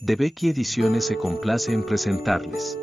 De Becky Ediciones se complace en presentarles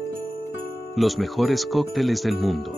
los mejores cócteles del mundo.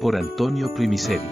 Por Antonio Primiceri.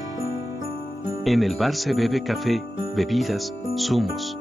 En el bar se bebe café, bebidas, zumos.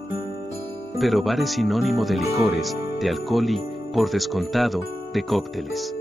Pero bar es sinónimo de licores, de alcohol y, por descontado, de cócteles.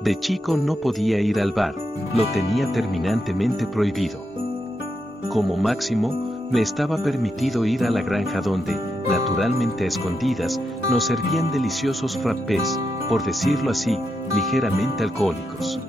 De chico no podía ir al bar, lo tenía terminantemente prohibido. Como máximo, me estaba permitido ir a la granja donde, naturalmente a escondidas, nos servían deliciosos frappés, por decirlo así, ligeramente alcohólicos.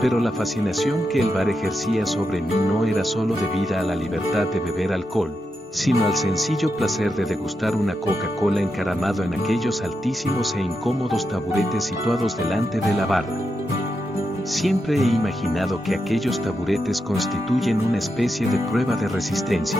Pero la fascinación que el bar ejercía sobre mí no era solo debida a la libertad de beber alcohol, sino al sencillo placer de degustar una Coca-Cola encaramado en aquellos altísimos e incómodos taburetes situados delante de la barra. Siempre he imaginado que aquellos taburetes constituyen una especie de prueba de resistencia.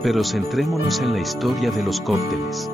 Pero centrémonos en la historia de los cócteles.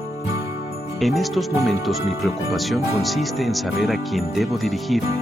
En estos momentos mi preocupación consiste en saber a quién debo dirigirme.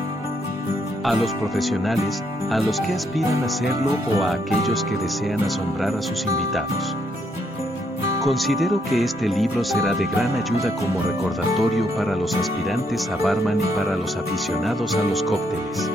A los profesionales, a los que aspiran a hacerlo o a aquellos que desean asombrar a sus invitados. Considero que este libro será de gran ayuda como recordatorio para los aspirantes a barman y para los aficionados a los cócteles.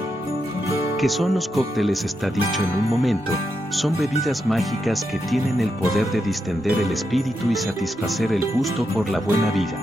¿Qué son los cócteles? Está dicho en un momento, son bebidas mágicas que tienen el poder de distender el espíritu y satisfacer el gusto por la buena vida.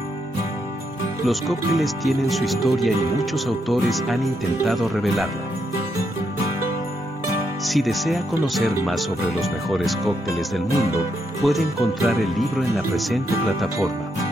Los cócteles tienen su historia y muchos autores han intentado revelarla. Si desea conocer más sobre los mejores cócteles del mundo, puede encontrar el libro en la presente plataforma.